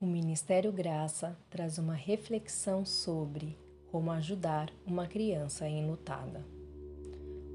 O Ministério Graça traz uma reflexão sobre como ajudar uma criança enlutada.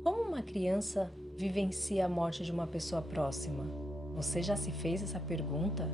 Como uma criança vivencia a morte de uma pessoa próxima? Você já se fez essa pergunta?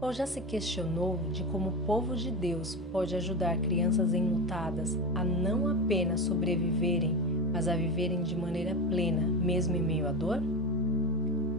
Ou já se questionou de como o povo de Deus pode ajudar crianças enlutadas a não apenas sobreviverem, mas a viverem de maneira plena, mesmo em meio à dor?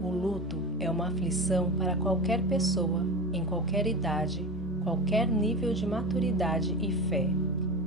O luto é uma aflição para qualquer pessoa, em qualquer idade, qualquer nível de maturidade e fé.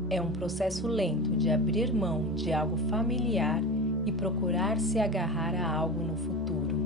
É um processo lento de abrir mão de algo familiar e procurar se agarrar a algo no futuro.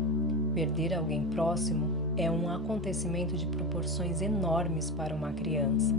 Perder alguém próximo é um acontecimento de proporções enormes para uma criança.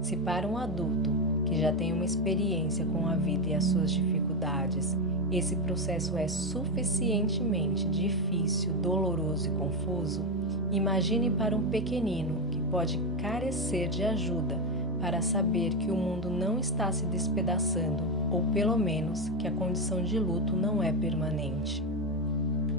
Se para um adulto que já tem uma experiência com a vida e as suas dificuldades, esse processo é suficientemente difícil, doloroso e confuso, imagine para um pequenino que pode carecer de ajuda para saber que o mundo não está se despedaçando, ou pelo menos que a condição de luto não é permanente.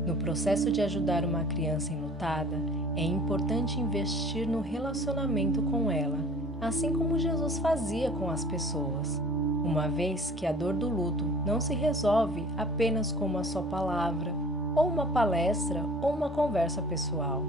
No processo de ajudar uma criança enlutada, é importante investir no relacionamento com ela, assim como Jesus fazia com as pessoas, uma vez que a dor do luto não se resolve apenas com uma só palavra, ou uma palestra, ou uma conversa pessoal.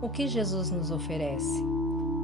O que Jesus nos oferece?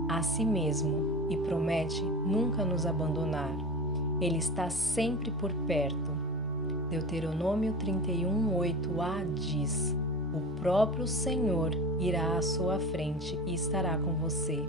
A si mesmo e promete nunca nos abandonar. Ele está sempre por perto Deuteronômio 31:8a diz: O próprio Senhor irá à sua frente e estará com você.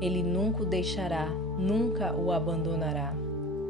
Ele nunca o deixará, nunca o abandonará.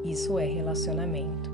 Isso é relacionamento.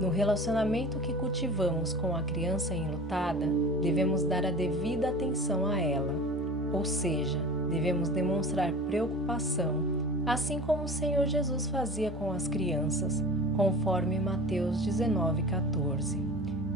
No relacionamento que cultivamos com a criança enlutada, devemos dar a devida atenção a ela, ou seja, devemos demonstrar preocupação, assim como o Senhor Jesus fazia com as crianças, conforme Mateus 19,14.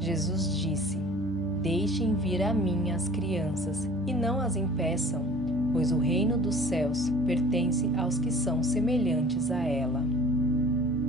Jesus disse: Deixem vir a mim as crianças e não as impeçam, pois o reino dos céus pertence aos que são semelhantes a ela.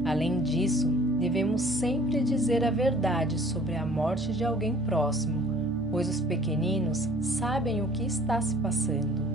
Além disso, devemos sempre dizer a verdade sobre a morte de alguém próximo, pois os pequeninos sabem o que está se passando.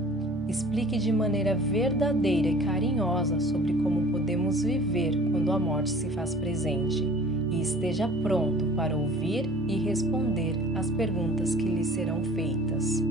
Explique de maneira verdadeira e carinhosa sobre como podemos viver quando a morte se faz presente e esteja pronto para ouvir e responder às perguntas que lhe serão feitas.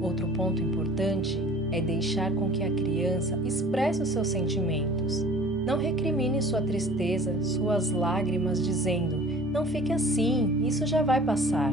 Outro ponto importante é deixar com que a criança expresse os seus sentimentos. Não recrimine sua tristeza, suas lágrimas, dizendo: Não fique assim, isso já vai passar.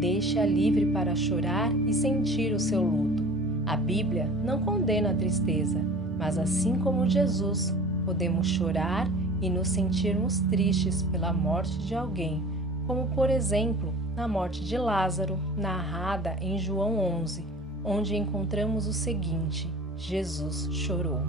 Deixe-a livre para chorar e sentir o seu luto. A Bíblia não condena a tristeza, mas assim como Jesus, podemos chorar e nos sentirmos tristes pela morte de alguém, como por exemplo na morte de Lázaro, narrada em João 11, onde encontramos o seguinte: Jesus chorou.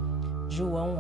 João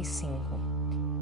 11:35.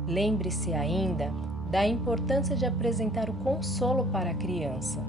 Lembre-se ainda da importância de apresentar o consolo para a criança.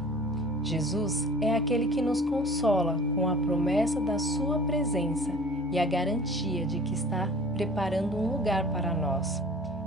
Jesus é aquele que nos consola com a promessa da Sua presença e a garantia de que está preparando um lugar para nós.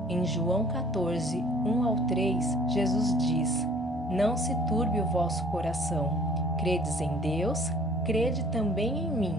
Em João 14, 1 ao 3, Jesus diz: Não se turbe o vosso coração. Credes em Deus, crede também em mim.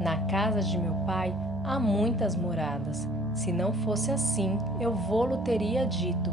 Na casa de meu Pai há muitas moradas. Se não fosse assim, eu vou-lo teria dito: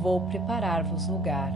Vou preparar-vos lugar.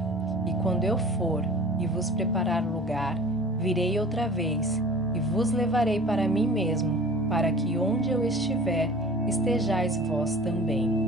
E quando eu for e vos preparar lugar, virei outra vez e vos levarei para mim mesmo, para que onde eu estiver, estejais vós também.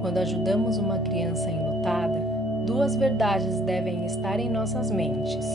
Quando ajudamos uma criança enlutada, duas verdades devem estar em nossas mentes.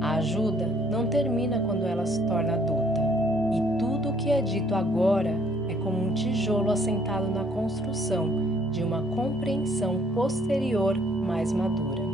A ajuda não termina quando ela se torna adulta, que é dito agora é como um tijolo assentado na construção de uma compreensão posterior mais madura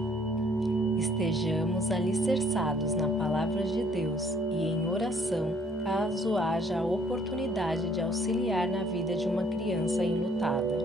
estejamos alicerçados na palavra de Deus e em oração, caso haja a oportunidade de auxiliar na vida de uma criança enlutada.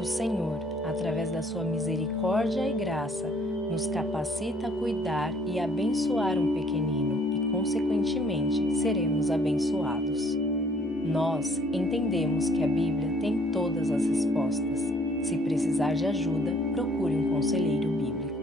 O Senhor, através da sua misericórdia e graça, nos capacita a cuidar e abençoar um pequenino e, consequentemente, seremos abençoados. Nós entendemos que a Bíblia tem todas as respostas. Se precisar de ajuda, procure um conselheiro bíblico.